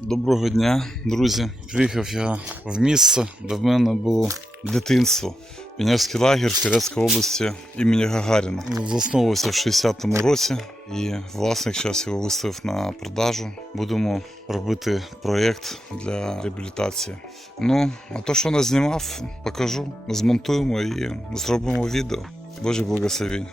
Доброго дня, друзі. Приїхав я в місце, де в мене було дитинство. Піонерський лагер в Кіровській області імені Гагаріна. Засновувався в 60-му році і власник зараз його виставив на продажу. Будемо робити проєкт для реабілітації. Ну, а то, що нас знімав, покажу, змонтуємо і зробимо відео. Боже благословінь.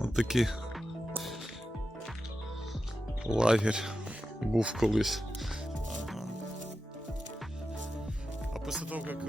Ось такий лагерь був колись. А после того, как...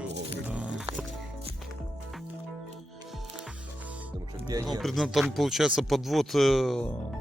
Потому что Ну, пионер. пред- там получается подвод э,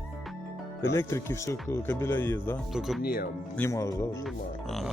электрики, все, кабеля есть, да? Только Не, немало, да? уже? нема.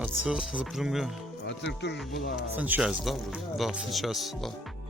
А, це, например, А це ж теж була... санчасть, да? вроде? Да, санчасть, да.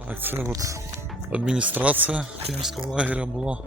Так, це от адміністрація піонерського лагеря була.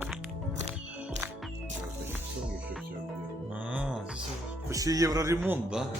Почти евроремонт, да?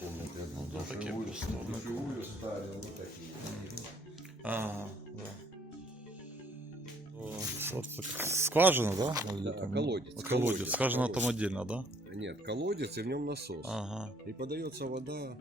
Ну, да, такие вот. А, да. Так, скважина, да? Да, там- колодец, Колодец. колодец, Скважина там колодец. отдельно, да? Нет, колодец и в нем насос. Ага. И подается вода.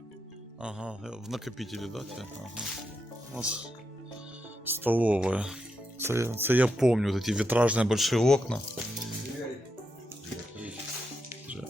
Ага. В накопителе, да? те? Ага. У нас столовая. Це, це я помню, вот эти витражные большие окна.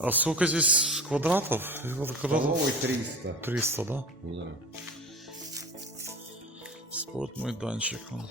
А сколько здесь квадратов? Вот квадратов Столовой 300. 300, да? Да. Спортмайданчик. вон.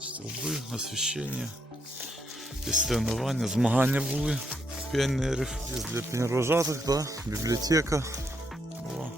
Стовби, освіщення, і соревнування, змагання були піонерів. Здесь для піонервожатих, да? библиотека. О.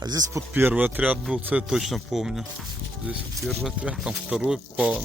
А здесь вот первый отряд был, це я точно помню. Здесь вот первый отряд, там второй по...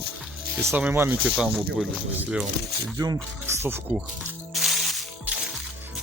И самый маленький там вот были слева. Идем к ставку.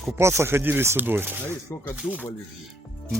Купаться ходили сюда. Смотри, сколько дуба лежит.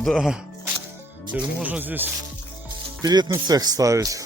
Да. Теперь можно здесь пилетный цех ставить.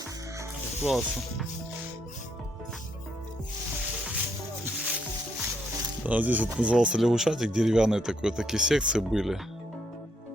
Классно. Да, здесь вот назывался лягушатик, деревянные такой, такие секции были.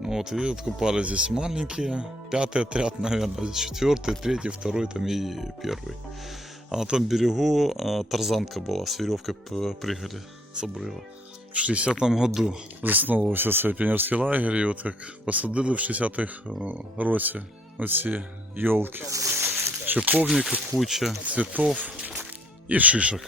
Ну вот, и вот купались здесь маленькие, пятый отряд, наверное, здесь четвертый, третий, второй там и первый. А на том берегу а, тарзанка была, с веревкой п- прыгали с обрыва. В 60-му году засновувався цей піонерський лагерь, і от як посадили в 60-х о, році оці йолки. Шиповника куча, цветов и шишек.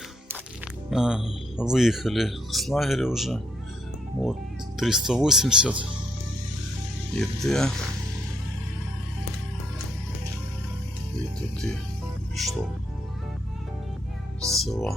А, выехали с лагеря уже. Вот 380. Іде. І туди пішло. З села.